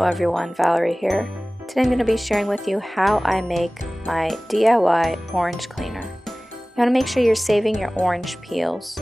Hello everyone, Valerie here. Today I'm going to be sharing with you how I make my DIY orange cleaner. You want to make sure you're saving your orange peels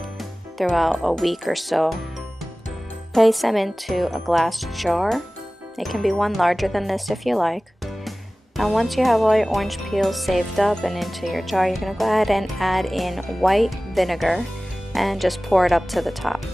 throughout a week or so. Place them into a glass jar. It can be one larger than this if you like. And once you have all your orange peels saved up and into your jar, you're going to go ahead and add in white vinegar and just pour it up to the top.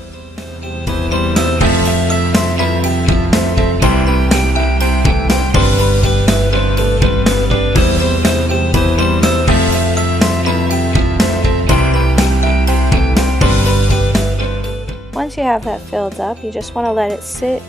Have that filled up, you just want to let it sit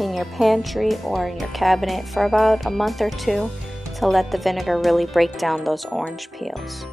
in your pantry or in your cabinet for about a month or two to let the vinegar really break down those orange peels.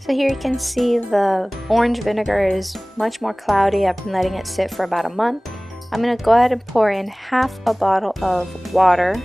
So here you can see the orange vinegar is much more cloudy. I've been letting it sit for about a month. I'm going to go ahead and pour in half a bottle of water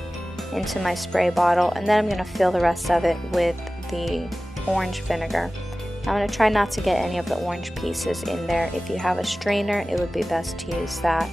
into my spray bottle and then I'm going to fill the rest of it with the orange vinegar. I'm going to try not to get any of the orange pieces in there. If you have a strainer, it would be best to use that.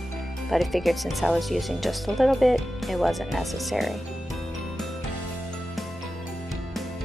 But I figured since I was using just a little bit, it wasn't necessary.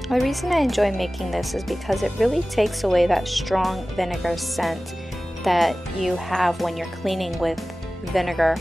The reason I enjoy making this is because it really takes away that strong vinegar scent that you have when you're cleaning with vinegar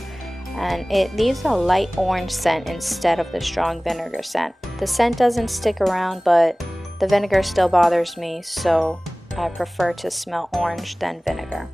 and it leaves a light orange scent instead of the strong vinegar scent. The scent doesn't stick around but the vinegar still bothers me so I prefer to smell orange than vinegar.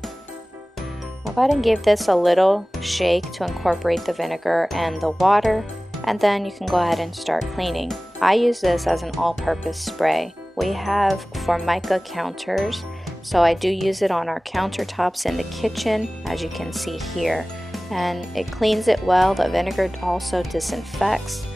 I'll go ahead and give this a little shake to incorporate the vinegar and the water and then you can go ahead and start cleaning. I use this as an all-purpose spray. We have Formica counters so I do use it on our countertops in the kitchen, as you can see here. And it cleans it well. The vinegar also disinfects.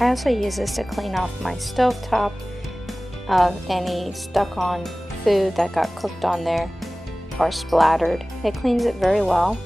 I also use this to clean off my stove top of um, any stuck on food that got cooked on there or splattered. It cleans it very well.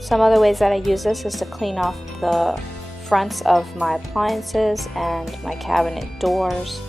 Some other ways that I use this is to clean off the fronts of my appliances and my cabinet doors.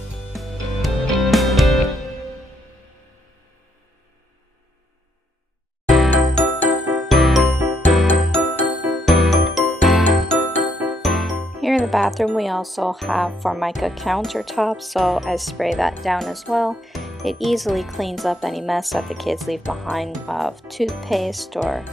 Bathroom we also have Formica countertops so I spray that down as well. It easily cleans up any mess that the kids leave behind of toothpaste or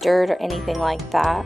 dirt or anything like that.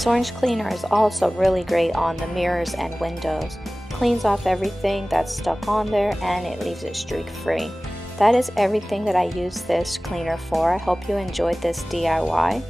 This orange cleaner is also really great on the mirrors and windows. Cleans off everything that's stuck on there and it leaves it streak free. That is everything that I use this cleaner for. I hope you enjoyed this DIY.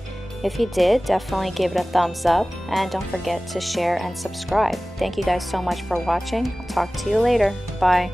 If you did, definitely give it a thumbs up and don't forget to share and subscribe. Thank you guys so much for watching. I'll talk to you later. Bye.